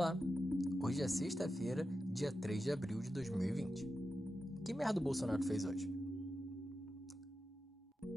é sexta-feira, dia 3 de abril de 2020. Que merda o Bolsonaro fez hoje?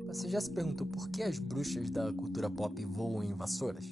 Você já se perguntou por que as bruxas da cultura pop voam em vassouras?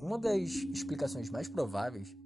Uma das explicações mais prováveis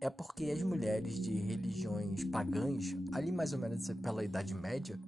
é porque as mulheres de religiões pagãs, ali mais ou menos pela Idade Média,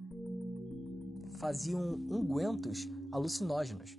faziam ungüentos alucinógenos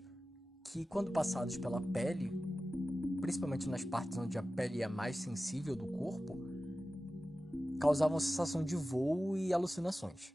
que, quando passados pela pele, principalmente nas partes onde a pele é mais sensível do corpo, causavam sensação de voo e alucinações.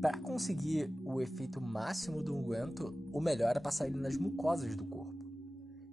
Para conseguir o efeito máximo do unguento, o melhor era passar ele nas mucosas do corpo.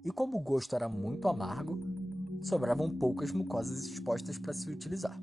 E como o gosto era muito amargo, sobravam poucas mucosas expostas para se utilizar.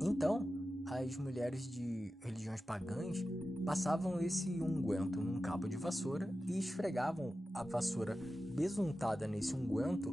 Então, as mulheres de religiões pagãs passavam esse unguento num cabo de vassoura e esfregavam a vassoura besuntada nesse unguento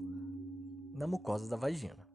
na mucosa da vagina.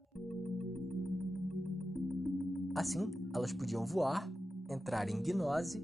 Assim, elas podiam voar, entrar em gnose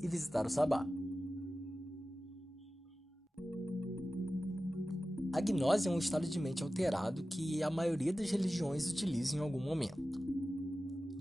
e visitar o sabá. A gnose é um estado de mente alterado que a maioria das religiões utiliza em algum momento.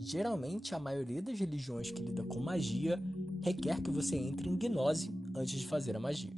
Geralmente, a maioria das religiões que lida com magia requer que você entre em gnose antes de fazer a magia.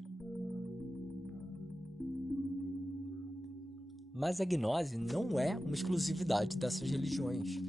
Mas a gnose não é uma exclusividade dessas religiões.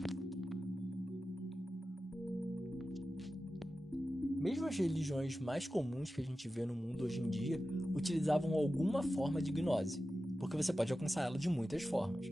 Mesmo as religiões mais comuns que a gente vê no mundo hoje em dia utilizavam alguma forma de gnose, porque você pode alcançar ela de muitas formas.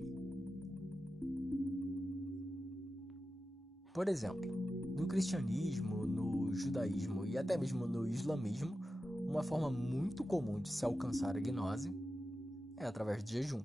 Por exemplo, no cristianismo, no judaísmo e até mesmo no islamismo, uma forma muito comum de se alcançar a gnose é através de jejum.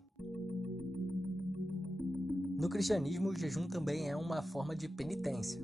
No cristianismo, o jejum também é uma forma de penitência,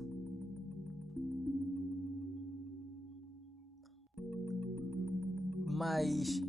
Mas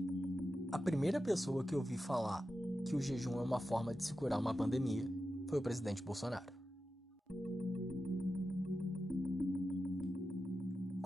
a primeira pessoa que eu vi falar que o jejum é uma forma de se curar uma pandemia foi o presidente Bolsonaro.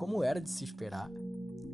Como era de se esperar,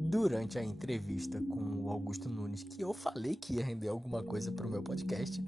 durante a entrevista com o Augusto Nunes, que eu falei que ia render alguma coisa para o meu podcast,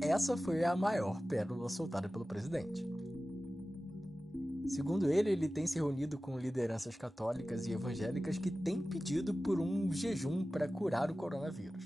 essa foi a maior pérola soltada pelo presidente. Segundo ele, ele tem se reunido com lideranças católicas e evangélicas que têm pedido por um jejum para curar o coronavírus.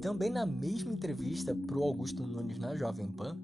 Também na mesma entrevista para o Augusto Nunes na Jovem Pan,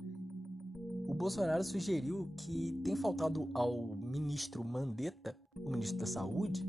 Bolsonaro sugeriu que tem faltado ao ministro Mandetta, o ministro da Saúde,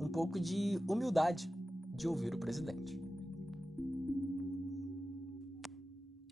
um pouco de humildade de ouvir o presidente.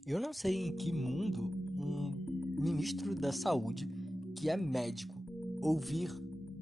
Eu não sei em que mundo um ministro da saúde que é médico ouvir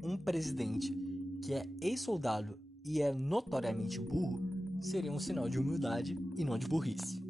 um presidente que é ex-soldado e é notoriamente burro seria um sinal de humildade e não de burrice.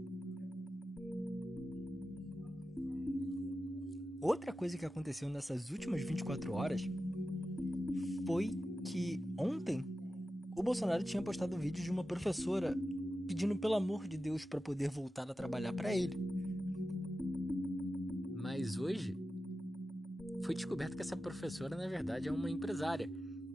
Outra coisa que aconteceu nessas últimas 24 horas foi que ontem o Bolsonaro tinha postado um vídeo de uma professora pedindo pelo amor de Deus para poder voltar a trabalhar para ele. Mas hoje foi descoberto que essa professora na verdade é uma empresária.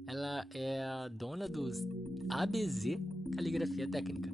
Ela é a dona dos ABZ Caligrafia Técnica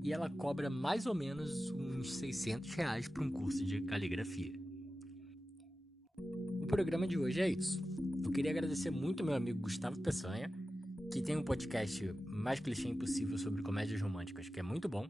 e ela cobra mais ou menos uns 600 reais para um curso de caligrafia. Programa de hoje é isso. Eu queria agradecer muito meu amigo Gustavo Peçanha que tem um podcast mais clichê impossível sobre comédias românticas, que é muito bom.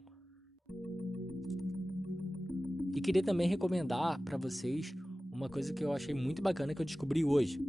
E queria também recomendar para vocês uma coisa que eu achei muito bacana que eu descobri hoje.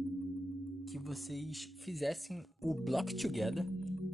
Que vocês fizessem o Block Together,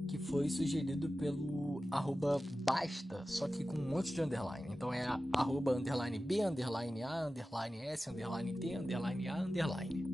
que foi sugerido pelo arroba basta, só que com um monte de underline. Então é arroba underline B, underline A, underline S, underline T, underline A, underline.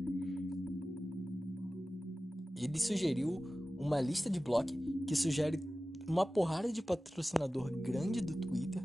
Ele sugeriu uma lista de bloco que sugere uma porrada de patrocinador grande do Twitter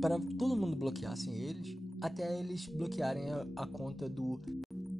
para todo mundo bloqueassem eles, até eles bloquearem a, a conta do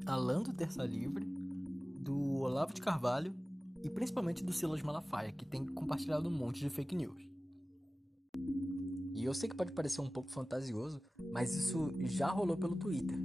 Alan do Terça Livre, do Olavo de Carvalho e principalmente do Silas Malafaia, que tem compartilhado um monte de fake news. E eu sei que pode parecer um pouco fantasioso, mas isso já rolou pelo Twitter.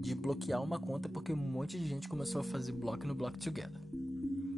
De bloquear uma conta porque um monte de gente começou a fazer bloco no Block Together.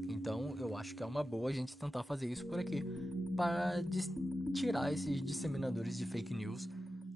Então eu acho que é uma boa a gente tentar fazer isso por aqui para tirar esses disseminadores de fake news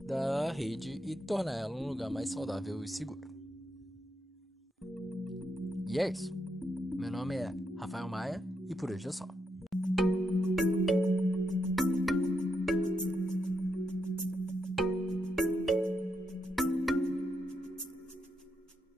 da rede e tornar ela um lugar mais saudável e seguro. E é isso. Meu nome é Rafael Maia e por hoje é só.